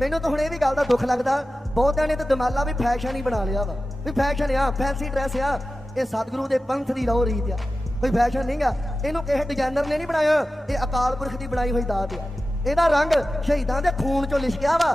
ਮੈਨੂੰ ਤਾਂ ਹੁਣ ਇਹ ਵੀ ਗੱਲ ਦਾ ਦੁੱਖ ਲੱਗਦਾ, ਬਹੁਤਿਆਂ ਨੇ ਤਾਂ ਦਮਾਲਾ ਵੀ ਫੈਸ਼ਨ ਹੀ ਬਣਾ ਲਿਆ ਵਾ। ਵੀ ਫੈਸ਼ਨ ਆ ਫੈਂਸੀ ਡਰੈਸ ਆ, ਇਹ ਸਤਿਗੁਰੂ ਦੇ ਪੰਥ ਦੀ ਰੋ ਰੀਤ ਆ। ਕੋਈ ਫੈਸ਼ਨ ਨਹੀਂਗਾ ਇਹਨੂੰ ਕਿਸੇ ਡਿਜ਼ਾਈਨਰ ਨੇ ਨਹੀਂ ਬਣਾਇਆ, ਇਹ ਅਕਾਲ ਪੁਰਖ ਦੀ ਬਣਾਈ ਹੋਈ ਦਾਤ ਆ। ਇਹਦਾ ਰੰਗ ਸ਼ਹੀਦਾਂ ਦੇ ਖੂਨ ਚੋਂ ਲਿਸ਼ਕਿਆ ਵਾ।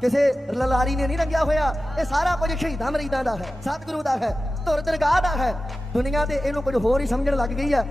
ਕਿਸੇ ਲਲਾਰੀ ਨੇ ਨਹੀਂ ਰੰਗਿਆ ਹੋਇਆ, ਇਹ ਸਾਰਾ ਕੁਝ ਸ਼ਹੀਦਾਂ ਮਰੀਦਾਂ ਦਾ ਹੈ, ਸਤਿਗੁਰੂ ਦਾ ਹੈ, ਧੁਰ ਦਰਗਾਹ ਦਾ ਹੈ। ਦੁਨੀਆ ਤੇ ਇਹਨੂੰ ਕੁਝ ਹੋਰ ਹੀ ਸਮਝਣ ਲੱਗ ਗਈ ਆ।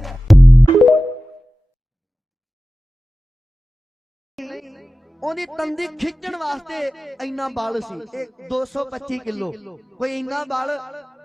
ਉਹਦੀ ਤੰਦੀ ਖਿੱਚਣ ਵਾਸਤੇ ਇੰਨਾ ਬਲ ਸੀ। ਇਹ 225 ਕਿਲੋ। ਕੋਈ ਇੰਨਾ ਬਲ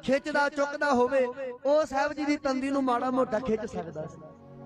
ਖਿੱਚਦਾ, ਚੁੱਕਦਾ ਹੋਵੇ, ਉਹ ਸਾਹਿਬ ਜੀ ਦੀ ਤੰਦੀ ਨੂੰ ਮਾੜਾ ਮੋਟਾ ਖਿੱਚ ਸਕਦਾ ਸੀ।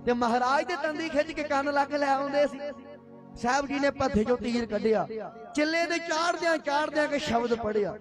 ਤੇ ਮਹਾਰਾਜ ਦੇ ਤੰਦੀ ਖਿੱਚ ਕੇ ਕੰਨ ਲੱਗ ਲੈ ਆਉਂਦੇ ਸੀ। ਸਾਹਿਬ ਜੀ ਨੇ ਪੱਥੇ ਚੋਂ ਤੀਰ ਕੱਢਿਆ। ਚਿੱਲੇ ਦੇ ਚਾੜਦਿਆਂ ਚਾੜਦਿਆਂ ਕੇ ਸ਼ਬਦ ਪੜਿਆ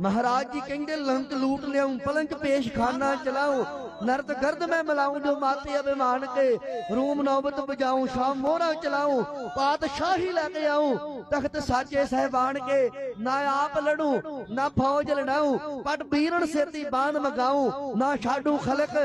ਮਹਾਰਾਜ ਜੀ ਕਹਿੰਦੇ, ਲੰਕ ਲੂਟ ਲਿਆਉਂ ਪਲੰਕ ਪੇਸ਼ ਖਾਨਾ ਚਲਾਉ ਨਰਦ ਗਰਦ ਮੈਂ ਮਲਾਉਂ, ਜੋ ਮਾਤੇ ਅਭਿਮਾਨ ਕੇ, ਰੂਮ ਨੌਬਤ ਬਜਾਉਂ ਸ਼ਾਮ ਮੋਹਰਾ ਚਲਾਉਂ, ਪਾਤਸ਼ਾਹੀ ਲੈ ਕੇ ਆਉਂ, ਤਖਤ ਸਾਚੇ ਸਹਿਬਾਨ ਕੇ, ਨਾ ਆਪ ਲੜੂ, ਨਾ ਫੌਜ ਲੜਾਉ, ਪਟ ਬੀਰਣ ਸੇਤੀ ਬਾਣ ਮਗਾਉ, ਨਾ ਛਾਡੂ ਖਲਕ,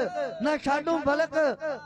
ਨਾ ਛਾਡੂ ਬਲਕ,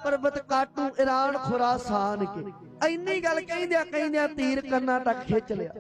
ਪਰਬਤ ਕਾਟੂ ਇਰਾਨ ਖੁਰਾਸਾਨ ਕੇ। ਇੰਨੀ ਗੱਲ ਕਹਿੰਦਿਆਂ ਕਹਿੰਦਿਆਂ ਤੀਰ ਕੰਨਾਂ ਤੱਕ ਖਿੱਚ ਲਿਆ।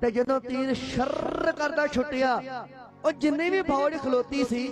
ਤੇ ਜਦੋਂ ਤੀਰ ਸ਼ਰ ਕਰਦਾ ਛੁੱਟਿਆ। ਉਹ ਜਿੰਨੇ ਵੀ ਫੌਜ ਖਲੋਤੀ ਸੀ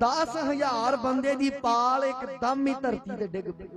10000 ਬੰਦੇ ਦੀ ਪਾਲ ਇੱਕਦਮ ਹੀ ਧਰਤੀ ਤੇ ਡਿੱਗ ਪਈ।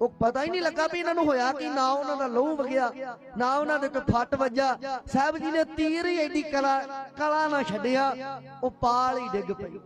ਉਹ ਪਤਾ ਹੀ ਨਹੀਂ ਲੱਗਾ ਵੀ ਇਹਨਾਂ ਨੂੰ ਹੋਇਆ ਕਿ, ਨਾ ਉਹਨਾਂ ਦਾ ਲਹੂ ਵਗਿਆ, ਨਾ ਉਹਨਾਂ ਦੇ ਕੋਈ ਫੱਟ ਵੱਜਾ। ਸਾਹਿਬ ਜੀ ਨੇ ਤੀਰ ਹੀ ਐਡੀ ਕਲਾ ਕਲਾ ਨਾ ਛੱਡਿਆ, ਉਹ ਪਾਲ ਹੀ ਡਿੱਗ ਪਈ।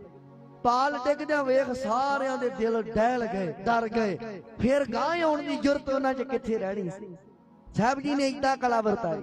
ਪਾਲ ਡਿੱਗਦਿਆਂ ਵੇਖ ਸਾਰਿਆਂ ਦੇ ਦਿਲ ਡਹਿਲ ਗਏ, ਡਰ ਗਏ। ਫਿਰ ਗਾਂ ਆਉਣ ਦੀ ਜੁਰਤ ਉਹਨਾਂ 'ਚ ਕਿੱਥੇ ਰਹਿਣੀ ਸੀ? ਸਾਹਿਬ ਜੀ ਨੇ ਏਦਾਂ ਕਲਾ ਵਰਤਾਈ।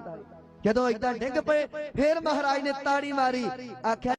ਜਦੋਂ ਏਦਾਂ ਡਿੱਗ ਪਏ ਫਿਰ ਮਹਾਰਾਜ ਨੇ ਤਾੜੀ ਮਾਰੀ ਆਖਿਆ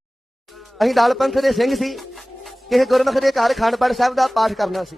ਅਸੀਂ ਦਲ ਪੰਥ ਦੇ ਸਿੰਘ ਸੀ ਕਿਸੇ ਗੁਰਮੁਖ ਦੇ ਘਰ ਖੰਡ ਪਾਠ ਸਾਹਿਬ ਦਾ ਪਾਠ ਕਰਨਾ ਸੀ।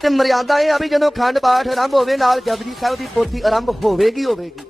ਤੇ ਮਰਿਆਦਾ ਇਹ ਆ ਵੀ ਜਦੋਂ ਖੰਡ ਪਾਠ ਆਰੰਭ ਹੋਵੇ ਨਾਲ ਜਪਜੀ ਸਾਹਿਬ ਦੀ ਪੋਥੀ ਆਰੰਭ ਹੋਵੇਗੀ ਹੋਵੇਗੀ।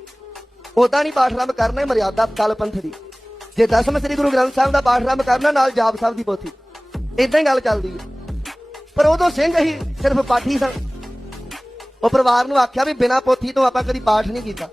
ਉਦਾਂ ਨਹੀਂ ਪਾਠ ਆਰੰਭ ਕਰਨਾ ਇਹ ਮਰਿਆਦਾ ਦਲ ਪੰਥ ਦੀ। ਜੇ ਦਸਮ ਸ੍ਰੀ ਗੁਰੂ ਗ੍ਰੰਥ ਸਾਹਿਬ ਦਾ ਪਾਠ ਆਰੰਭ ਕਰਨਾ ਨਾਲ ਜਾਪ ਸਾਹਿਬ ਦੀ ਪੋਥੀ। ਇਦਾਂ ਹੀ ਗੱਲ ਚੱਲਦੀ ਹੈ। ਪਰ ਉਦੋਂ ਸਿੰਘ ਹੀ ਸਿਰਫ ਪਾਠੀ ਸਨ। ਉਹ ਪਰਿਵਾਰ ਨੂੰ ਆਖਿਆ ਵੀ ਬਿਨਾਂ ਪੋਥੀ ਤੋਂ ਆਪਾਂ ਕਦੀ ਪਾਠ ਨਹੀਂ ਕੀਤਾ।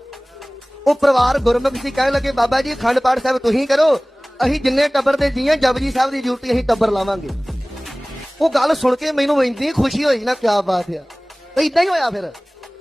ਉਹ ਪਰਿਵਾਰ ਗੁਰਮੁਖ ਸੀ, ਕਹਿਣ ਲੱਗੇ, ਬਾਬਾ ਜੀ ਖੰਡ ਪਾਠ ਸਾਹਿਬ ਤੁਸੀਂ ਕਰੋ। ਅਸੀਂ ਜਿੰਨੇ ਟੱਬਰ ਦੇ ਜੀਆਂ, ਜਪਜੀ ਸਾਹਿਬ ਦੀ ਡਿਊਟੀ ਅਸੀਂ ਟੱਬਰ ਲਾਵਾਂਗੇ। ਉਹ ਗੱਲ ਸੁਣ ਕੇ ਮੈਨੂੰ ਇੰਨੀ ਖੁਸ਼ੀ ਹੋਈ ਨਾ, ਕਿਆ ਬਾਤ ਆ। ਇਦਾਂ ਹੀ ਹੋਇਆ ਫਿਰ।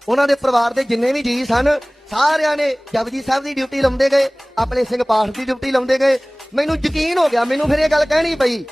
ਉਹਨਾਂ ਦੇ ਪਰਿਵਾਰ ਦੇ ਜਿੰਨੇ ਵੀ ਜੀ ਸਨ, ਸਾਰਿਆਂ ਨੇ ਜਪਜੀ ਸਾਹਿਬ ਦੀ ਡਿਊਟੀ ਲਾਉਂਦੇ ਗਏ, ਆਪਣੇ ਸਿੰਘ ਪਾਠ ਦੀ ਡਿਊਟੀ ਲਾਉਂਦੇ ਗਏ। ਮੈਨੂੰ ਯਕੀਨ ਹੋ ਗਿਆ, ਮੈਨੂੰ ਫਿਰ ਇਹ ਗੱਲ ਕਹਿਣੀ ਪਈ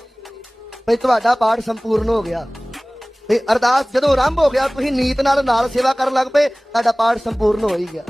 ਭਈ ਤੁਹਾਡਾ ਪਾਠ ਸੰਪੂਰਨ ਹੋ ਗਿਆ। ਤੇ ਅਰਦਾਸ ਜਦੋਂ ਆਰੰਭ ਹੋ ਗਿਆ, ਤੁਸੀਂ ਨੀਤ ਨਾਲ ਨਾਲ ਸੇਵਾ ਕਰਨ ਲੱਗ ਪਏ, ਤੁਹਾਡਾ ਪਾਠ ਸੰਪੂਰਨ ਹੋ ਹੀ ਗਿਆ।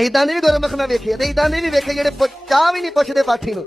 ਇਦਾਂ ਦੇ ਵੀ ਗੁਰਮੁਖ ਮੈਂ ਵੇਖੇ ਤੇ ਇਦਾਂ ਦੇ ਵੀ ਵੇਖੇ ਜਿਹੜੇ ਚਾਹ ਵੀ ਨਹੀਂ ਪੁੱਛਦੇ ਪਾਠੀ ਨੂੰ।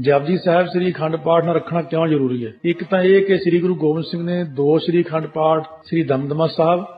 ਜਪਜੀ ਸਾਹਿਬ ਸ੍ਰੀ ਅਖੰਡ ਪਾਠ ਨਾਲ ਰੱਖਣਾ ਕਿਉਂ ਜ਼ਰੂਰੀ ਹੈ? ਇੱਕ ਤਾਂ ਇਹ ਕਿ ਸ੍ਰੀ ਗੁਰੂ ਗੋਬਿੰਦ ਸਿੰਘ ਨੇ ਦੋ ਸ੍ਰੀ ਅਖੰਡ ਪਾਠ ਸ੍ਰੀ ਦਮਦਮਾ ਸਾਹਿਬ